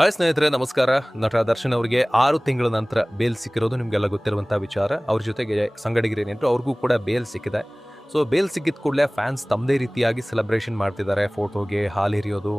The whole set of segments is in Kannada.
ಹಾಯ್ ಸ್ನೇಹಿತರೆ, ನಮಸ್ಕಾರ. ನಟ ದರ್ಶನ್ ಅವರಿಗೆ ಆರು ತಿಂಗಳ ನಂತರ ಬೇಲ್ ಸಿಕ್ಕಿರೋದು ನಿಮಗೆಲ್ಲ ಗೊತ್ತಿರುವಂಥ ವಿಚಾರ. ಅವ್ರ ಜೊತೆಗೆ ಸಂಗಡಿಗರೇನೇಂದ್ರು ಅವ್ರಿಗೂ ಕೂಡ ಬೇಲ್ ಸಿಕ್ಕಿದೆ. ಸೊ ಬೇಲ್ ಸಿಕ್ಕಿದ ಕೂಡಲೇ ಫ್ಯಾನ್ಸ್ ತಮ್ಮದೇ ರೀತಿಯಾಗಿ ಸೆಲೆಬ್ರೇಷನ್ ಮಾಡ್ತಿದ್ದಾರೆ. ಫೋಟೋಗೆ ಹಾಲು ಹಿರಿಯೋದು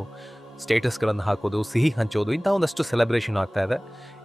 ಸ್ಟೇಟಸ್ಗಳನ್ನು ಹಾಕೋದು, ಸಿಹಿ ಹಂಚೋದು, ಇಂಥ ಒಂದಷ್ಟು ಸೆಲೆಬ್ರೇಷನ್ ಆಗ್ತಾ ಇದೆ.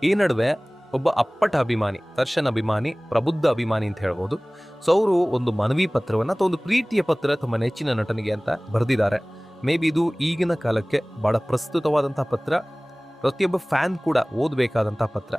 ಈ ನಡುವೆ ಒಬ್ಬ ಅಪ್ಪಟ ಅಭಿಮಾನಿ, ದರ್ಶನ್ ಅಭಿಮಾನಿ, ಪ್ರಬುದ್ಧ ಅಭಿಮಾನಿ ಅಂತ ಹೇಳ್ಬೋದು. ಸೊ ಅವರು ಒಂದು ಮನವಿ ಪತ್ರವನ್ನು ಅಥವಾ ಒಂದು ಪ್ರೀತಿಯ ಪತ್ರ ತಮ್ಮ ನೆಚ್ಚಿನ ನಟನಿಗೆ ಅಂತ ಬರೆದಿದ್ದಾರೆ. ಮೇ ಬಿ ಇದು ಈಗಿನ ಕಾಲಕ್ಕೆ ಬಹಳ ಪ್ರಸ್ತುತವಾದಂಥ ಪತ್ರ. ಪ್ರತಿಯೊಬ್ಬ ಫ್ಯಾನ್ ಕೂಡ ಓದಬೇಕಾದಂಥ ಪತ್ರ.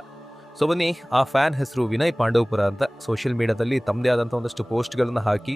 ಸೊ ಬನ್ನಿ, ಆ ಫ್ಯಾನ್ ಹೆಸರು ವಿನಯ್ ಪಾಂಡವಪುರ ಅಂತ ಸೋಷಿಯಲ್ ಮೀಡಿಯಾದಲ್ಲಿ ತಮ್ಮದೇ ಆದಂಥ ಒಂದಷ್ಟು ಪೋಸ್ಟ್ಗಳನ್ನು ಹಾಕಿ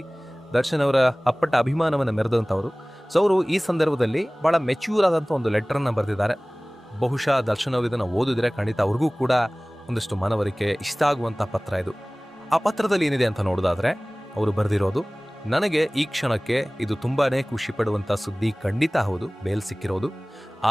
ದರ್ಶನ್ ಅವರ ಅಪ್ಪಟ ಅಭಿಮಾನವನ್ನು ಮೆರೆದಂಥವರು. ಸೊ ಅವರು ಈ ಸಂದರ್ಭದಲ್ಲಿ ಭಾಳ ಮೆಚ್ಯೂರ್ ಆದಂಥ ಒಂದು ಲೆಟ್ರನ್ನು ಬರೆದಿದ್ದಾರೆ. ಬಹುಶಃ ದರ್ಶನ್ ಅವರು ಇದನ್ನು ಓದಿದ್ರೆ ಖಂಡಿತ ಅವ್ರಿಗೂ ಕೂಡ ಒಂದಷ್ಟು ಮನವರಿಕೆ, ಇಷ್ಟ ಆಗುವಂಥ ಪತ್ರ ಇದು. ಆ ಪತ್ರದಲ್ಲಿ ಏನಿದೆ ಅಂತ ನೋಡೋದಾದರೆ, ಅವರು ಬರೆದಿರೋದು, ನನಗೆ ಈ ಕ್ಷಣಕ್ಕೆ ಇದು ತುಂಬಾ ಖುಷಿ ಪಡುವಂಥ ಸುದ್ದಿ ಖಂಡಿತ ಹೌದು, ಬೇಲ್ ಸಿಕ್ಕಿರೋದು.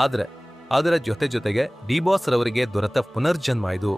ಆದರೆ ಅದರ ಜೊತೆ ಜೊತೆಗೆ ಡಿ ಬಾಸ್ ರವರಿಗೆ ದೊರೆತ ಪುನರ್ಜನ್ಮ ಇದು.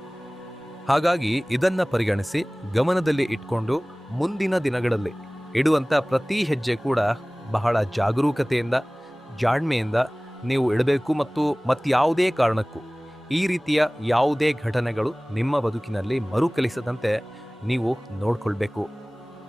ಹಾಗಾಗಿ ಇದನ್ನ ಪರಿಗಣಿಸಿ ಗಮನದಲ್ಲಿ ಇಟ್ಕೊಂಡು ಮುಂದಿನ ದಿನಗಳಲ್ಲಿ ಇಡುವಂಥ ಪ್ರತಿ ಹೆಜ್ಜೆ ಕೂಡ ಬಹಳ ಜಾಗರೂಕತೆಯಿಂದ, ಜಾಣ್ಮೆಯಿಂದ ನೀವು ಇಡಬೇಕು ಮತ್ತು ಮತ್ಯಾವುದೇ ಕಾರಣಕ್ಕೂ ಈ ರೀತಿಯ ಯಾವುದೇ ಘಟನೆಗಳು ನಿಮ್ಮ ಬದುಕಿನಲ್ಲಿ ಮರುಕಲಿಸದಂತೆ ನೀವು ನೋಡ್ಕೊಳ್ಬೇಕು.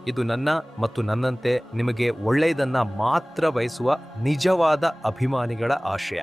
ಇದು ನನ್ನ ಮತ್ತು ನನ್ನಂತೆ ನಿಮಗೆ ಒಳ್ಳೆಯದನ್ನ ಮಾತ್ರ ಬಯಸುವ ನಿಜವಾದ ಅಭಿಮಾನಿಗಳ ಆಶಯ.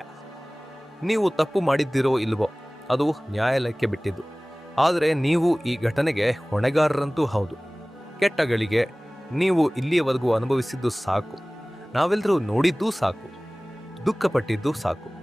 ನೀವು ತಪ್ಪು ಮಾಡಿದ್ದೀರೋ ಇಲ್ವೋ, ಅದು ನ್ಯಾಯಾಲಯಕ್ಕೆ ಬಿಟ್ಟಿದ್ದು. ಆದರೆ ನೀವು ಈ ಘಟನೆಗೆ ಹೊಣೆಗಾರರಂತೂ ಹೌದು. ಕೆಟ್ಟಗಳಿಗೆ ನೀವು ಇಲ್ಲಿಯವರೆಗೂ ಅನುಭವಿಸಿದ್ದು ಸಾಕು. ನಾವೆಲ್ಲರೂ ನೋಡಿದ್ದೂ ಸಾಕು. ದುಃಖಪಟ್ಟಿದ್ದು ಸಾಕು.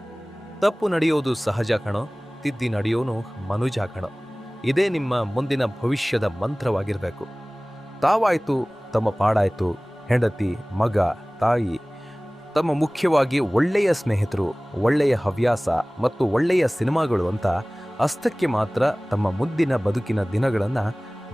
ತಪ್ಪು ನಡೆಯೋದು ಸಹಜ ಕಣೋ, ತಿದ್ದಿ ನಡೆಯೋನು ಮನುಜ ಕಣೋ. ಇದೇ ನಿಮ್ಮ ಮುಂದಿನ ಭವಿಷ್ಯದ ಮಂತ್ರವಾಗಿರಬೇಕು. ತಾವಾಯಿತು, ತಮ್ಮ ಪಾಡಾಯಿತು, ಹೆಂಡತಿ, ಮಗ, ತಾಯಿ ತಮ್ಮ ಮುಖ್ಯವಾಗಿ ಒಳ್ಳೆಯ ಸ್ನೇಹಿತರು, ಒಳ್ಳೆಯ ಹವ್ಯಾಸ ಮತ್ತು ಒಳ್ಳೆಯ ಸಿನಿಮಾಗಳು ಅಂತ ಅಸ್ತಕ್ಕೆ ಮಾತ್ರ ತಮ್ಮ ಮುದ್ದಿನ ಬದುಕಿನ ದಿನಗಳನ್ನು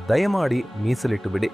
ದಯಮಾಡಿ ಮೀಸಲಿಟ್ಟು ಬಿಡಿ.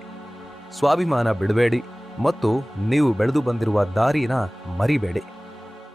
ಸ್ವಾಭಿಮಾನ ಬಿಡಬೇಡಿ ಮತ್ತು ನೀವು ಬೆಳೆದು ಬಂದಿರುವ ದಾರಿನ ಮರಿಬೇಡಿ.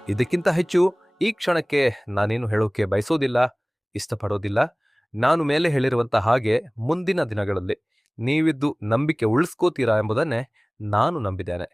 ಇದಕ್ಕಿಂತ ಹೆಚ್ಚು ಈ ಕ್ಷಣಕ್ಕೆ ನಾನೇನು ಹೇಳೋಕೆ ಬಯಸೋದಿಲ್ಲ, ಇಷ್ಟಪಡೋದಿಲ್ಲ. ನಾನು ಮೇಲೆ ಹೇಳಿರುವಂಥ ಹಾಗೆ ಮುಂದಿನ ದಿನಗಳಲ್ಲಿ ನೀವಿದ್ದು ನಂಬಿಕೆ ಉಳಿಸ್ಕೋತೀರಾ ಎಂಬುದನ್ನೇ ನಾನು ನಂಬಿದ್ದೇನೆ.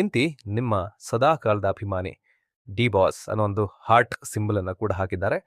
ಇಂತಿ ನಿಮ್ಮ ಸದಾಕಾಲದ ಅಭಿಮಾನಿ? ಡಿ ಬಾಸ್ ಅನ್ನೋ ಒಂದು ಹಾರ್ಟ್ ಸಿಂಬಲ್ ಅನ್ನು ಕೂಡ ಹಾಕಿದ್ದಾರೆ.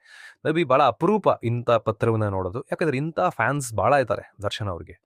ನಬಿ ಬಹಳ ಅಪರೂಪ ಇಂಥ ಪತ್ರವನ್ನು ನೋಡೋದು. ಯಾಕಂದ್ರೆ ಇಂಥ ಫ್ಯಾನ್ಸ್ ಬಹಳ ಇದ್ದಾರೆ ದರ್ಶನ್ ಅವ್ರಿಗೆ.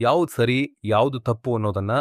ಯಾವ್ದು ಸರಿ, ಯಾವುದು ತಪ್ಪು ಅನ್ನೋದನ್ನ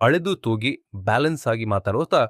ಅಳೆದು ತೂಗಿ ಬ್ಯಾಲೆನ್ಸ್ ಆಗಿ ಮಾತಾಡುತ್ತಾ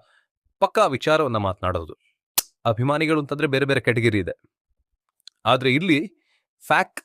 ಪಕ್ಕಾ ವಿಚಾರವನ್ನು ಮಾತನಾಡೋದು. ಅಭಿಮಾನಿಗಳು ಅಂತಂದ್ರೆ ಬೇರೆ ಬೇರೆ ಕ್ಯಾಟಗರಿ ಇದೆ. ಆದ್ರೆ ಇಲ್ಲಿ ಫ್ಯಾಕ್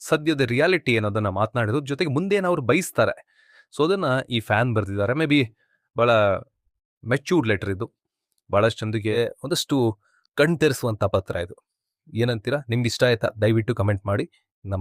ಸದ್ಯದ ರಿಯಾಲಿಟಿ ಅನ್ನೋದನ್ನ ಮಾತನಾಡಿರೋದು ಜೊತೆಗೆ ಮುಂದೇನು ಅವ್ರು ಬಯಸ್ತಾರೆ. ಸೊ ಅದನ್ನ ಈ ಫ್ಯಾನ್ ಬರೆದಿದ್ದಾರೆ. ಮೇ ಬಿ ಬಹಳ ಮೆಚ್ಯೂರ್ ಲೆಟರ್ ಇದು. ಬಹಳಷ್ಟು ಜನರಿಗೆ ಒಂದಷ್ಟು ಕಣ್ತೆರೆಸುವಂತ ಪತ್ರ ಇದು. ಏನಂತೀರಾ? ನಿಮ್ಗೆ ಇಷ್ಟ ಆಯ್ತಾ? ದಯವಿಟ್ಟು ಕಮೆಂಟ್ ಮಾಡಿ. ನಮ್ಮ